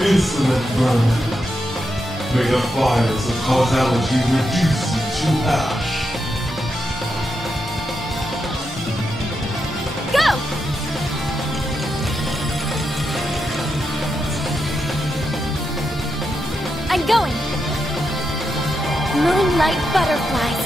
Insolent vermin. May the fires of causality reduce you to ash. Go! I'm going! Moonlight butterflies.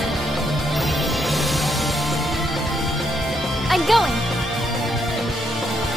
I'm going!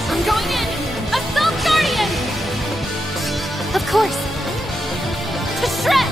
I'm going in! Course! To shred!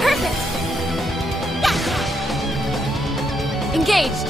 Perfect! Yeah! Engaged!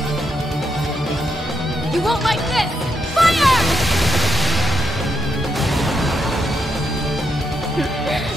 You won't like this! Fire!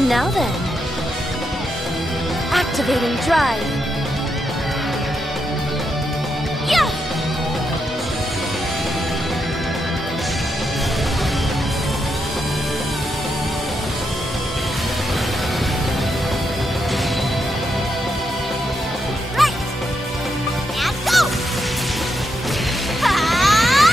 now then. Activating drive.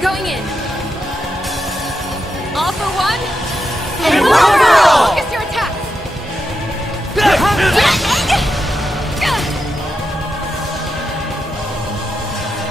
Going in. All for one. And one for all. Focus your attacks.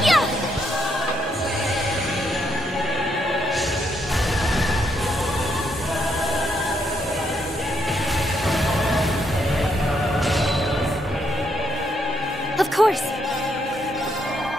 Yeah. Of course.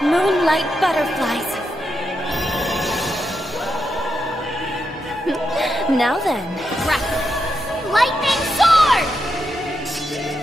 Moonlight butterflies. Now then. Lightning sword!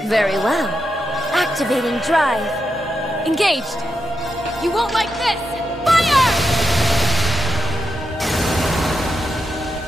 Very well. Activating drive. Engaged. You won't like this! Fire!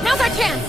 Now's our chance!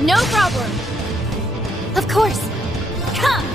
No problem. Of course. Come!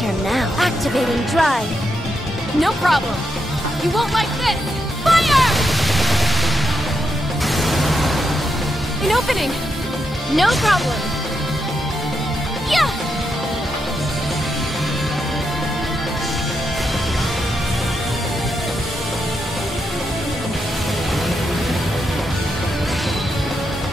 Turn now. Activating drive. No problem. You won't like this. Fire! An opening. No problem.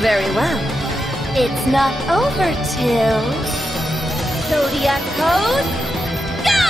Very well. It's not over till... Zodiac Code, go!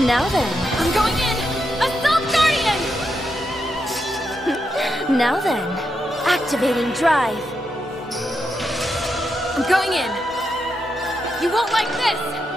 now then. I'm going in! Assault Guardian! now then. Activating drive. I'm going in. You won't like this!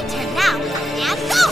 My turn now, and go!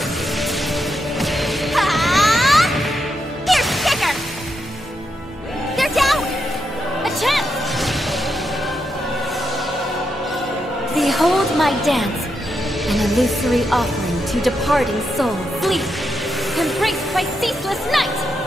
Ah! Ha! Here's kicker! They're down! A chance! Behold my dance, an illusory offering to departing souls. Sleep, embraced by ceaseless night!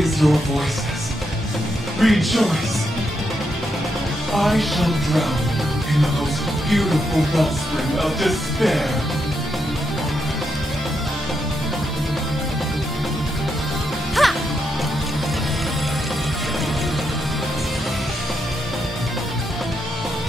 Raise your voices. Rejoice. I shall drown in the most beautiful wellspring of despair. Ha!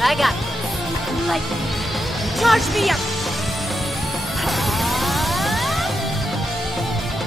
I got this. Lightning, charge me up!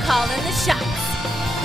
Call in the shots.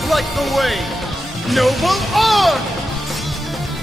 Light the way! Noble arm!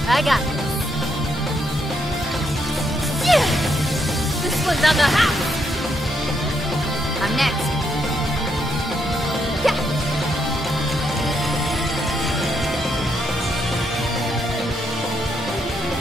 I got this. Yeah! This one's on the house! I'm next. Yeah!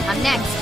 I'm next.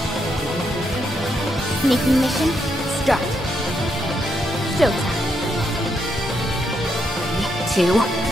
Sneaking mission, start. Showtime. Two.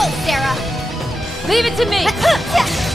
Go, Sarah. Leave it to me.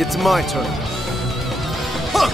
It's my turn. Huh!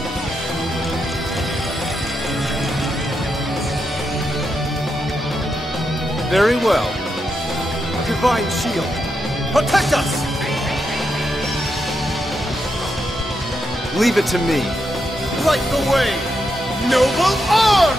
Very well. Divine shield. Protect us! Leave it to me. Light the way! Noble arm!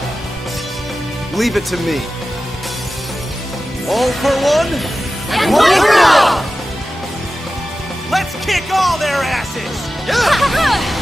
Leave it to me. All for one? And one for all! Let's kick all their asses! Yeah!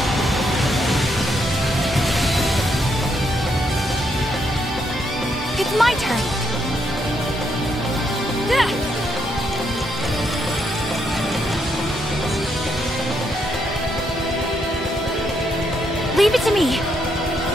It's my turn. Gah! Leave it to me.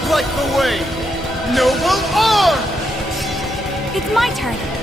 Light the way! Noble arm! It's my turn.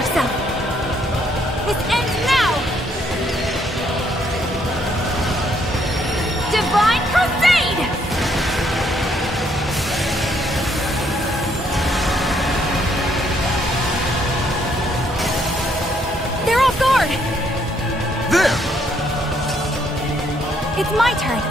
Yourself. This ends now. Divine Crusade! They're off guard. There! It's my turn.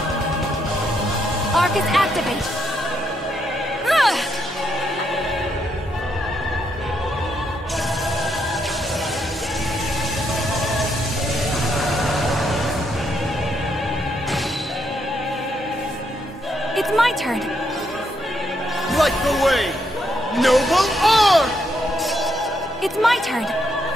Arcus activate.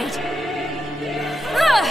Ugh!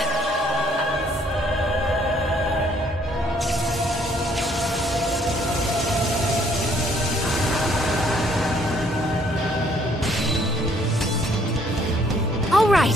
All right.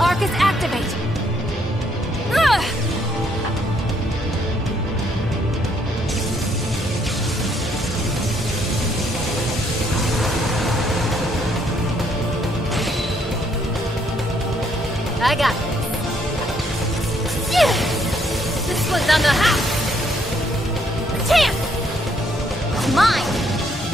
Arcus activate.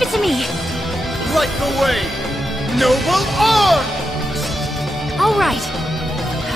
Leave it to me! Light the way! Noble Arm! All right.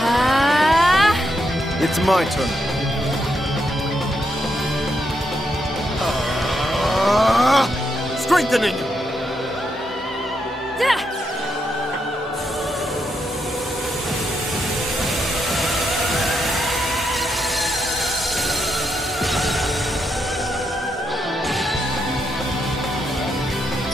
Ah, It's my turn. Ah, strengthening! duh.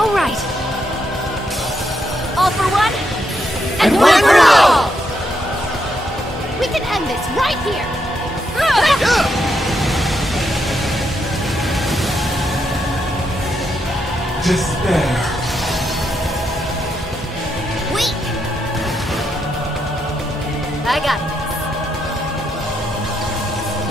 All right. All for one, And one for all! We can end this right here. Despair. Weak. I got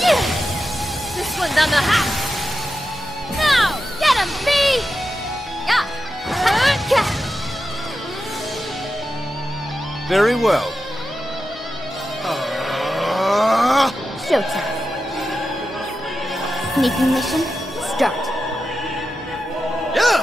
this. This one's on the house. No, get him, B. Very well. Ah, Showtime. Sneaking mission, start. yeah!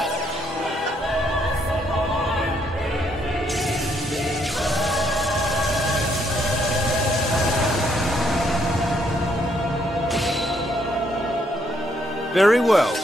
Very well.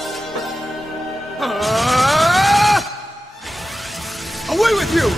Away with you!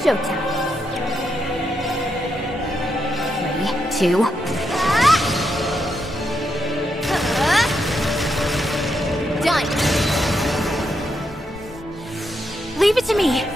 Showtime. Three, two. Done. Leave it to me.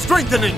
Strengthening!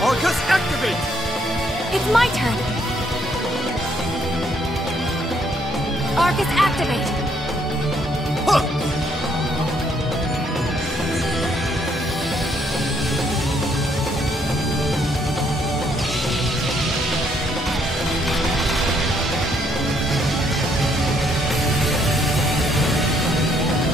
Arcus, activate! It's my turn! Arcus, activate! Huh.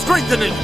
Strengthening!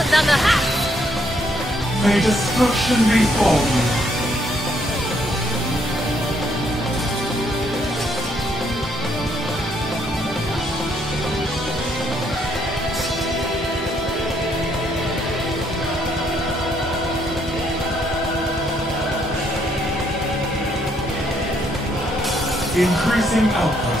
Increasing output.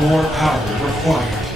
More power required.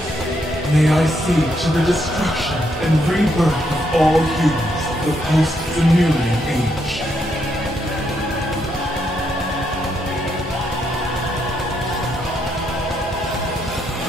May I see to the destruction and rebirth of all humans the post-Zemurian age.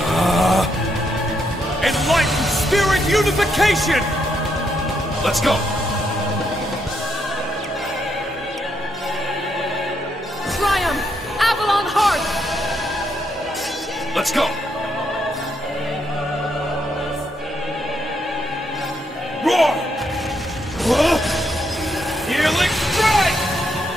Ah! Enlightened spirit unification! Let's go!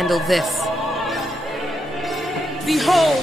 Handle this. Behold!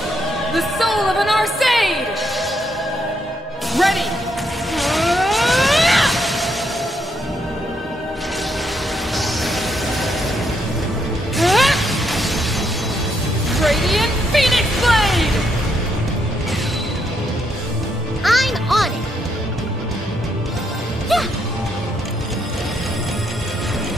The soul of an Arseid! Ready!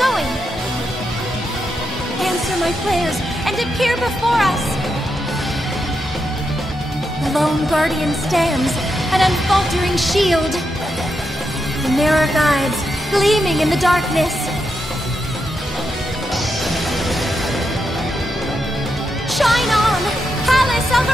Going! Answer my prayers and appear before us! The lone guardian stands, an unfaltering shield. The mirror guides, gleaming in the darkness. Shine on, Palace of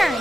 turn.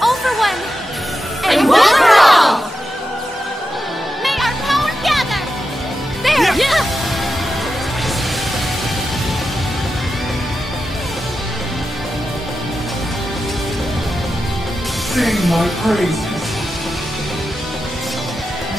All for one. And, one for all! May our power gather! There! Yeah. Sing my praises.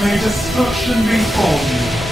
May destruction befall you.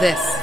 This.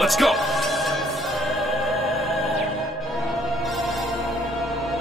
Let's go!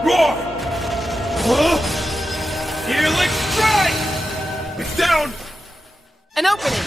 Roar! Huh? Healing strike! It's down! An opening!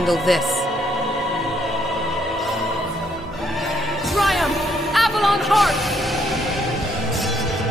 Handle this. Triumph! Avalon Heart!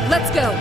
Let's go.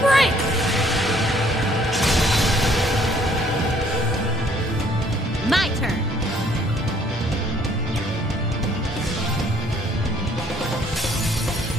Break! My turn.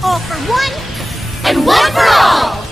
All for one, and one for all!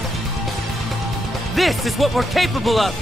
This is what we're capable of!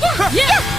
Yeah! yeah. I'm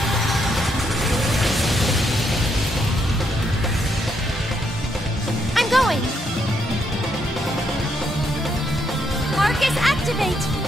going. Arcus, activate.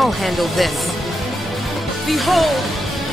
I'll handle this. Behold,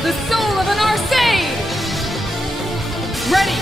the soul of an Arseid! Ready!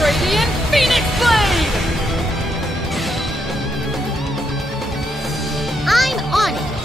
Radiant Phoenix Blade! I'm on it.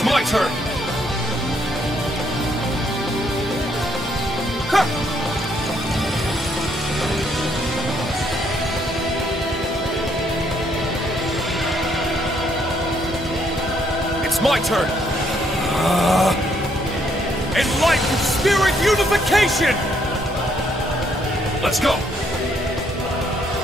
It's my turn! It's my turn! Uh, enlightened spirit unification! Let's go!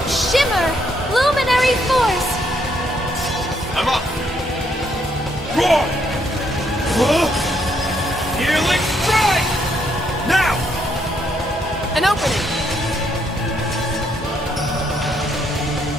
Shimmer! Luminary Force! I'm up! Roar! Strike! Now! An opening.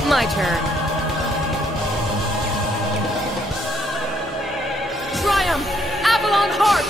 My turn. Triumph! Avalon Heart!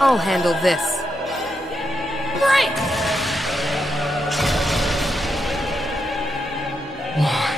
I'll handle this. Break! Why?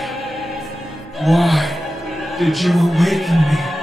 Why did you awaken me?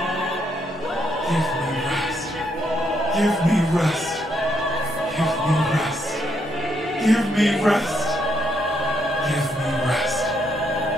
Give me rest. Give me rest. Give me rest. Give me rest.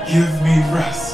Give me rest.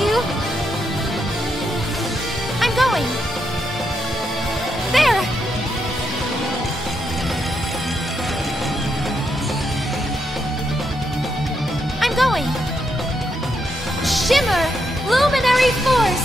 You. I'm going. There. I'm going. Shimmer, luminary force.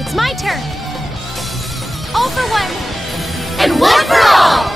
It's my turn. All for one. And one for all!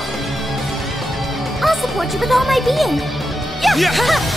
I'll support you with all my being. Yeah! Yeah.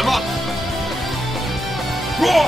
I'm up. Roar!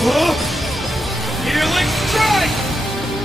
Huh? Healing strike!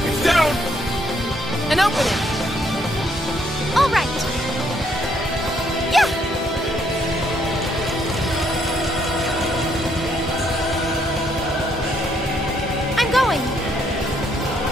It's down! An opening. All right. Yeah. I'm going.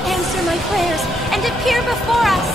Answer my prayers and appear before us.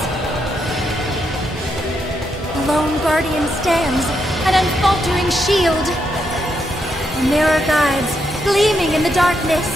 Lone guardian stands, an unfaltering shield. A mirror guides, gleaming in the darkness.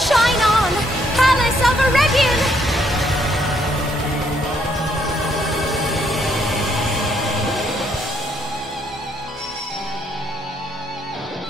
Shine on, Palace of Eregion!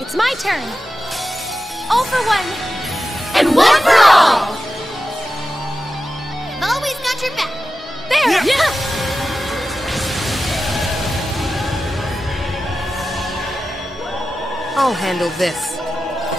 It's my turn. All for one. And one for all! There! Yeah. I'll handle this.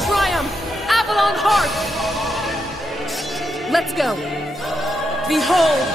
Triumph! Avalon Heart! Let's go! Behold,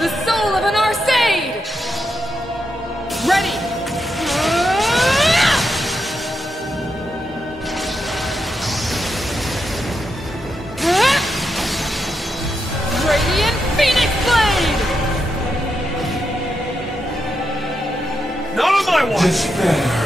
the soul of an Arseid! Ready! Radiant Phoenix Blade! My watch! Despair.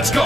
Let's go!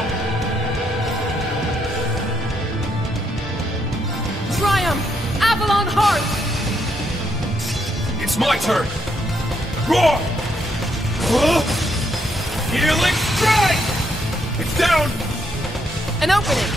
Triumph! Avalon Heart! It's my turn! Roar! Huh? Healing strike! It's down! An opening.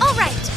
All right.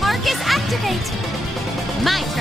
Arcus, activate. My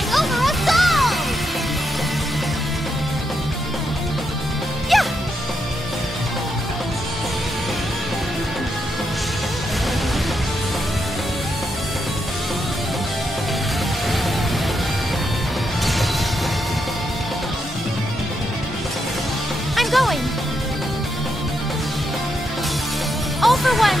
All for one.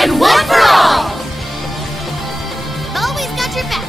And one for all! Always got your back.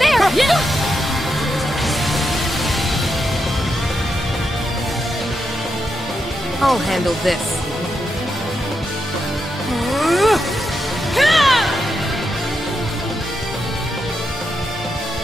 There. Yeah! I'll handle this.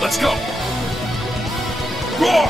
Let's go! Roar!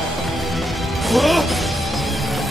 Huh?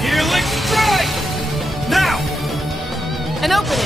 Healing strike! An opening.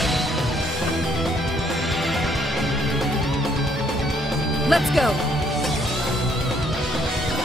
Let's go.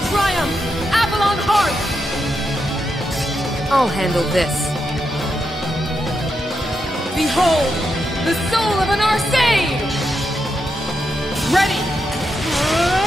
Triumph! Avalon Heart! I'll handle this. Behold, the soul of an Arseid! Ready!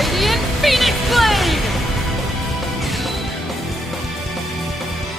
Radiant Phoenix Blade!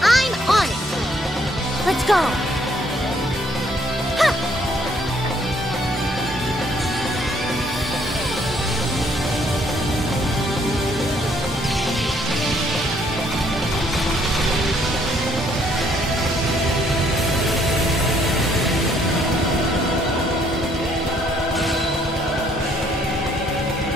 I'm on it. Let's go.